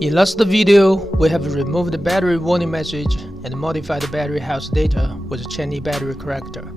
In last video, we have removed the battery warning message and modified the battery health data with Qianli battery corrector.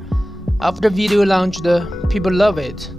After video launched, people love it.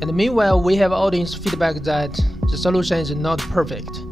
And meanwhile, we have audience feedback that the solution is not perfect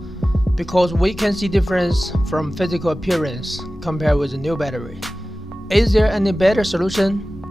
because we can see difference from physical appearance compared with the new battery. Is there any better solution?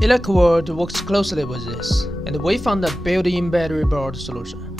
Elekworld works closely with this, and we found a built-in battery board solution.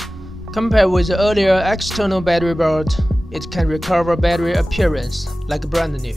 Compared with the earlier external battery board, it can recover battery appearance like brand new,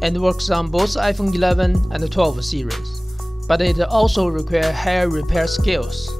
and works on both iPhone 11 and 12 series, but it also requires higher repair skills.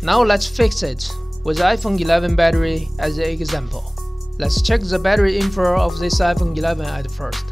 Now let's fix it with iPhone 11 battery as an example. Let's check the battery info of this iPhone 11 at first.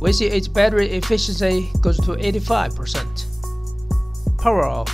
We see its battery efficiency goes to 85%. Power off.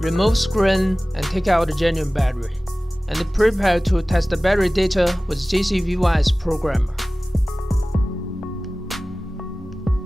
Remove screen and take out the genuine battery and prepare to test the battery data with JCV1S programmer.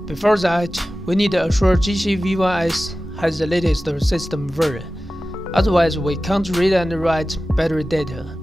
Before that, we need to assure JCV1S has the latest system version, otherwise we can't read and write battery data.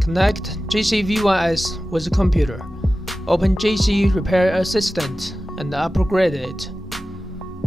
Connect JCV1S with the computer, open JC Repair Assistant and upgrade it.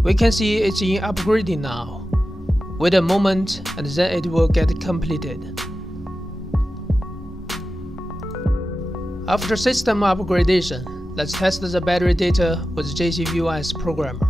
We can see it's in upgrading now. Wait a moment and then it will get completed. After system upgradation, let's test the battery data with JCV1S programmer.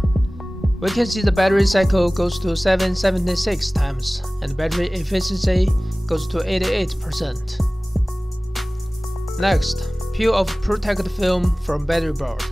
We can see the battery cycle goes to 776 times and battery efficiency goes to 88%. Next, peel off protective film from battery board.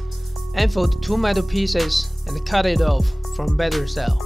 Unfold two metal pieces and cut it off from battery cell.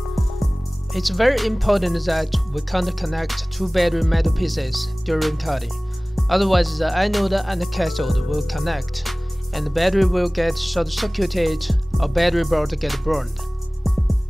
It's very important that we can't connect two battery metal pieces during cutting Otherwise, the anode and the cathode will connect, and the battery will get short-circuited or battery board get burned.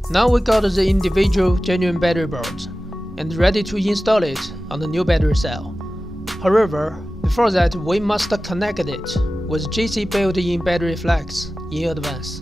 Now we got the individual genuine battery board, and ready to install it on the new battery cell. However, before that we must connect it with JC built-in battery flex in advance.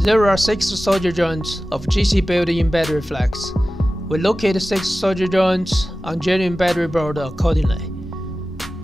There are 6 solder joints of JC built-in battery flex. We locate 6 solder joints on genuine battery board accordingly.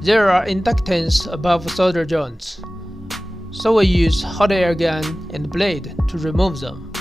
There are inductance above solder joints, so we use hot air gun and blade to remove them.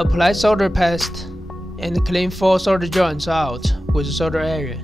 Apply solder paste and clean four solder joints out with solder iron.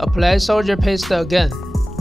Apply solder paste again,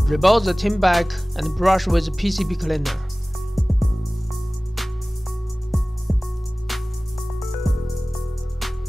revolve the tin back and brush with PCB cleaner.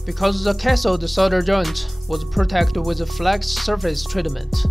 Because the cathode solder joint was protected with a flex surface treatment,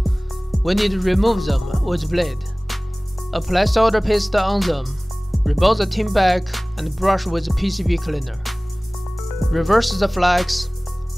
we need to remove them with blade. Apply solder paste on them, revolve the tin back and brush with PCB cleaner. Reverse the flex,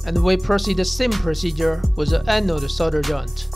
and we proceed the same procedure with the anode solder joint.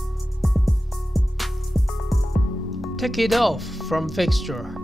Take it off from fixture.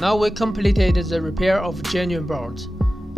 Now we completed the repair of genuine board.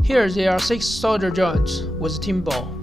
Here there are 6 solder joints with tin ball.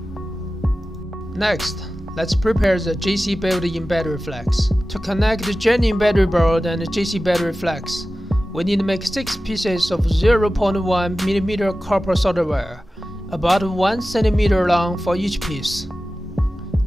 Next, Let's prepare the JC built-in battery flex. To connect the genuine battery board and the JC battery flex, we need to make 6 pieces of 0.1mm copper solder wire, about 1 cm long for each piece.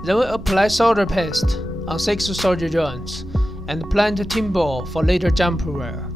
Then we apply solder paste on 6 solder joints and plant tin ball for later jumper wire.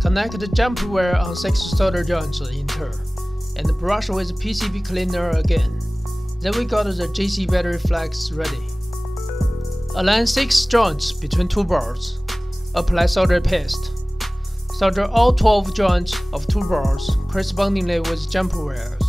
Connect the jumper wire on 6 solder joints in turn, and brush with PCB cleaner again. Then we got the JC battery flex ready. Align 6 joints between two bars. Apply solder paste. Solder all 12 joints of two bars correspondingly with jumper wires.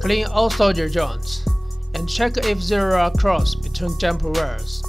Clean all solder joints and check if there are cross between jumper wires.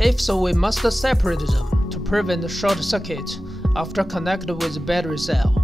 If so, we must separate them to prevent short circuit after connected with battery cell.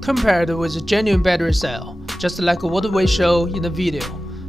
Compared with genuine battery cell, just like what we show in the video,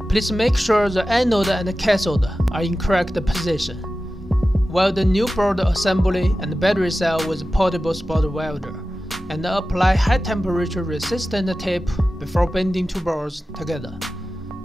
please make sure the anode and cathode are in correct position. While the new board assembly and battery cell with portable spot welder, and apply high temperature resistant tape before bending two boards together.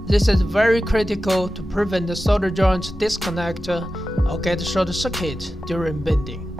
This is very critical to prevent the solder joint disconnect or get short circuit during bending.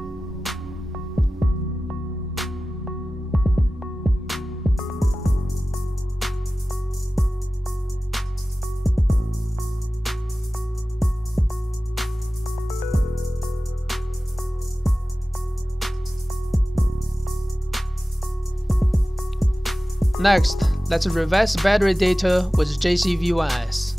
Next, let's reverse battery data with JCV1S.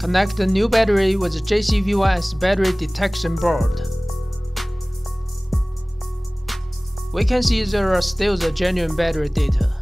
Connect the new battery with JCV1S battery detection board. We can see there are still the genuine battery data.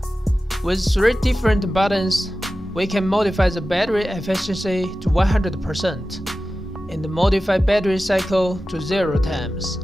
With three different buttons, we can modify the battery efficiency to 100% and modify battery cycle to 0 times.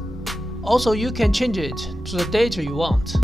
Also, you can change it to the data you want.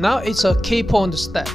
Now it's a key point step.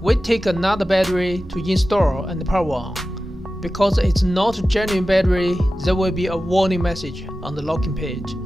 We take another battery to install and power on. Because it's not a genuine battery, there will be a warning message on the login page.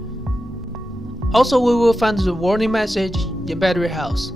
Also we will find the warning message in battery health,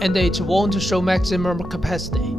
and it won't show maximum capacity.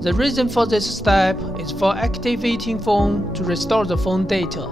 The reason for this step is for activating phone to restore the phone data.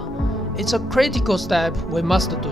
It's a critical step we must do,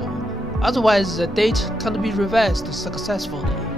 otherwise the data can't be reversed successfully.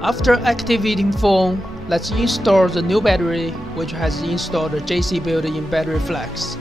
After activating phone, let's install the new battery which has installed JC built-in battery flex.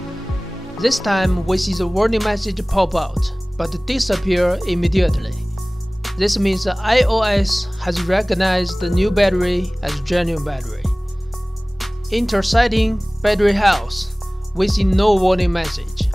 This time we see the warning message pop out, but disappear immediately. This means the iOS has recognized the new battery as genuine battery. Enter setting battery health, we see no warning message.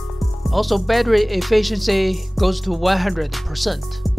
Also battery efficiency goes to 100%.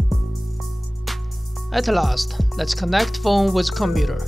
At last, let's connect phone with computer.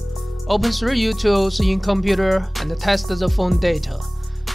Open 3uTools in computer and test the phone data.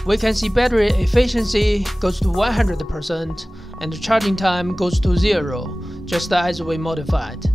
We can see battery efficiency goes to 100% and charging time goes to 0, just as we modified.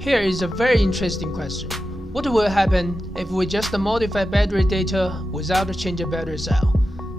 Here is a very interesting question. What will happen if we just modify battery data without changing battery cell?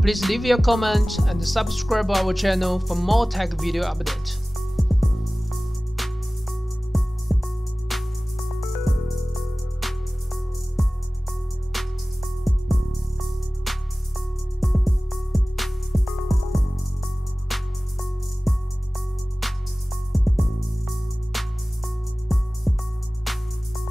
Please leave your comment and subscribe our channel for more tech video updates.